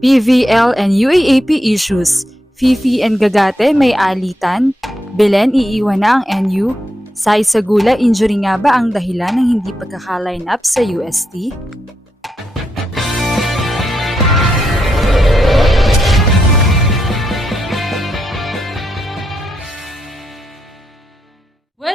PVL and UAAP issues. Fifi and Gagate may alitan. Belen iiwan na ang NU. Sai Sagula injury nga ba ang dahilan ng hindi pagkaka-line up sa UST?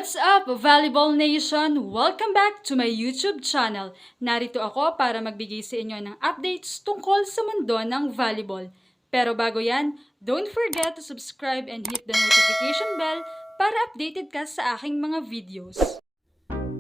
What's up, Volleyball Nation? Welcome back to my YouTube channel. Narito ako para magbigay sa inyo ng updates tungkol sa mundo ng volleyball. Pero bago yan, don't forget to subscribe and hit the notification bell para updated ka sa aking mga videos.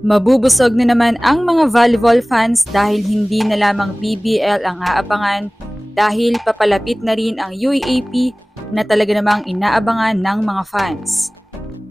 Mabubusog na naman ang mga volleyball fans dahil hindi na lamang PBL ang aabangan dahil papalapit na rin ang UAAP na talaga namang inaabangan ng mga fans.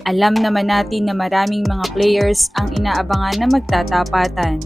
Alam naman natin na maraming mga players ang inaabangan na magtatapatan.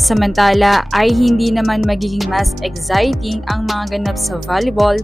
Samantala ay hindi naman magiging mas exciting ang mga ganap sa volleyball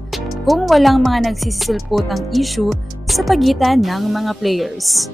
kung walang mga nagsisisilputang issue sa pagitan ng mga players.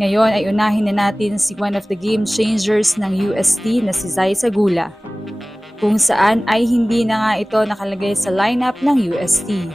Ngayon ay unahin na natin si one of the game changers ng UST na si Zai Sagula, kung saan ay hindi na nga ito nakalagay sa lineup ng UST.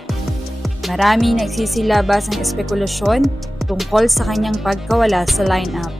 Marami nagsisilabas ang espekulasyon tungkol sa kanyang pagkawala sa lineup.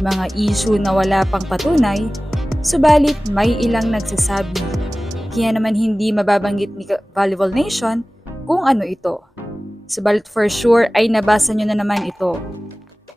Mga issue na wala pang patunay, subalit may ilang nagsasabi. Kaya naman hindi mababanggit ni Volleyball Nation kung ano ito. Subalit for sure ay nabasa nyo na naman ito.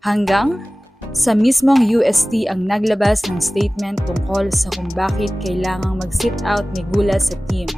Hanggang sa mismong UST ang naglabas ng statement tungkol sa kung bakit kailangang mag-sit out ni Gula sa team.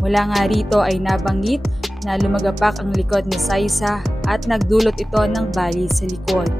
Wala nga rito ay nabanggit na lumagapak ang likod ni Saisa at nagdulot ito ng bali sa likod.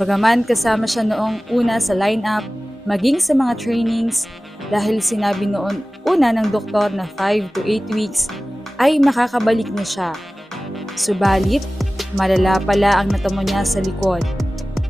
Bagaman kasama siya noong una sa lineup, maging sa mga trainings, dahil sinabi noon una ng doktor na 5 to 8 weeks ay makakabalik na siya. Subalit, malala pala ang natamo niya sa likod.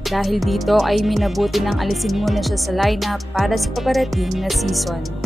Dahil dito ay minabuti ng alisin muna siya sa lineup para sa paparating na season.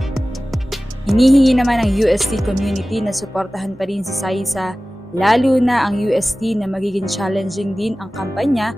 Hinihingi naman ng UST community na suportahan pa rin si Saisa, lalo na ang UST na magiging challenging din ang kampanya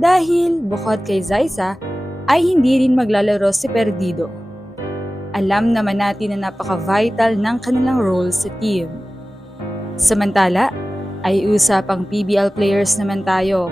dahil bukod kay Zaisa ay hindi rin maglalaro si Perdido. Alam naman natin na napaka-vital ng kanilang role sa team. Samantala, ay usapang PBL players naman tayo.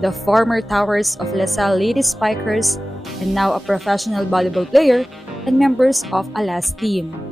The former Towers of LaSalle Lady Spikers and now a professional volleyball player and members of Alas team.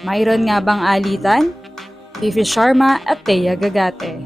Mayroon nga bang alitan? Fifi Sharma at Thea Gagate.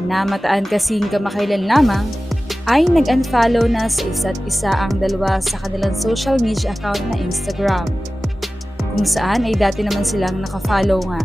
Namataan kasing kamakailan lamang ay nag-unfollow na sa isa't isa ang dalawa sa kanilang social media account na Instagram. Kung saan ay dati naman silang nakafollow nga.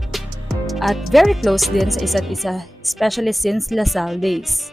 At very close din sa isa't isa, especially since Lasal days.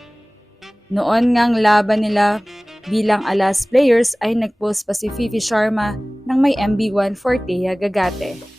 Noon ngang laban nila bilang Alas players ay nagpost pa si Fifi Sharma ng may MB1 for Thea Gagate.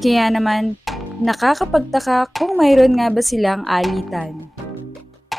Kaya naman, nakakapagtaka kung mayroon nga ba silang alitan.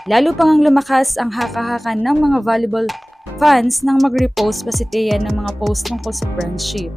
Lalo pang ang lumakas ang haka-hakan ng mga volleyball fans nang mag-repost pa si Thea ng mga post tungkol sa friendship.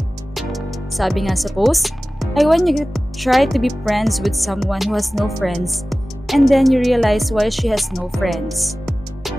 Sabi nga sa post, I want you to try to be friends with someone who has no friends and then you realize why she has no friends.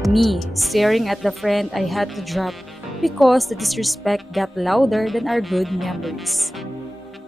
Me, staring at the friend I had to drop because the disrespect got louder than our good memories.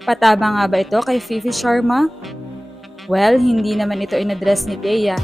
Pataba nga ba ito kay Fifi Sharma? Well, hindi naman ito inadress ni Thea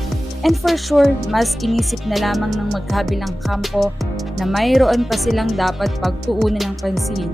and for sure, mas inisip na lamang ng magkabilang kampo na mayroon pa silang dapat pagtuunan ng pansin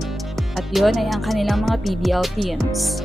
at yon ay ang kanilang mga PBL teams.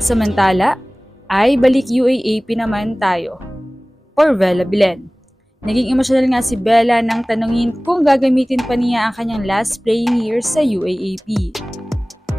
Samantala, ay balik UAAP naman tayo. For Bella Bilen. Naging emosyonal nga si Bella nang tanungin kung gagamitin pa niya ang kanyang last playing year sa UAAP.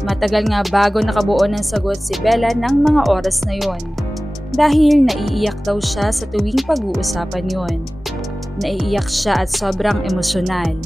Matagal nga bago nakabuo ng sagot si Bella ng mga oras na yon. Dahil naiiyak daw siya sa tuwing pag-uusapan yon. Naiiyak siya at sobrang emosyonal.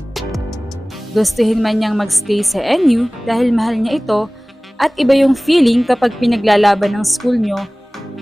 Gustuhin man niyang magstay sa NU dahil mahal niya ito at iba yung feeling kapag pinaglalaban ng school nyo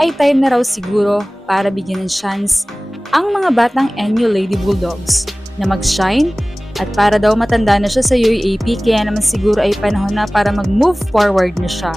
ay time na raw siguro para bigyan ng chance ang mga batang NU Lady Bulldogs na mag-shine at para daw matanda na siya sa UAP kaya naman siguro ay panahon na para mag-move forward na siya.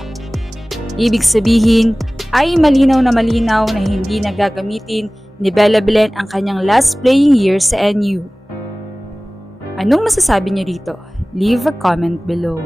Ibig sabihin ay malinaw na malinaw na hindi nagagamitin ni Bella Belen ang kanyang last playing year sa NU. Anong masasabi niyo rito? Leave a comment below.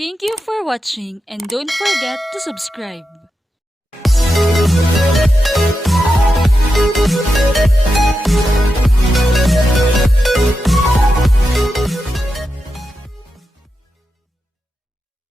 Thank you for watching and don't forget to subscribe.